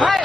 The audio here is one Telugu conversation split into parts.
Hey!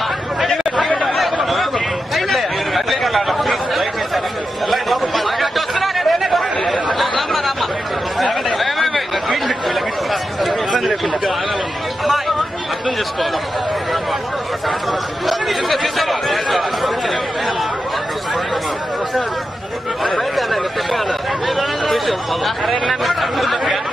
అర్థం చేసుకోవాలి.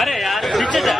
అరే యారు పిచ్చదా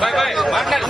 బాయ్ బాయ్. మాట్లాడి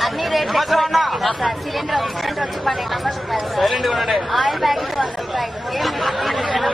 అన్ని రేట్లు సిలిండర్ సిలిండర్ వచ్చి పన్నెండు వందల రూపాయలు ఆయిల్ ప్యాకెట్ వంద రూపాయలు ఏం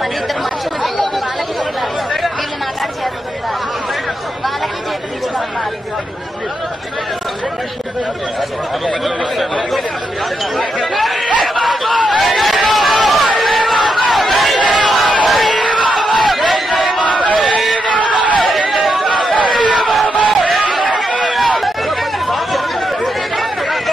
మళ్ళీ ఇద్దరు మనుషులు వెళ్ళి వాళ్ళకి చెప్పాలి వీళ్ళు నా కాడ చేరుకుంటారు వాళ్ళకి చేపించుకోవాలి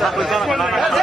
تحت الزرق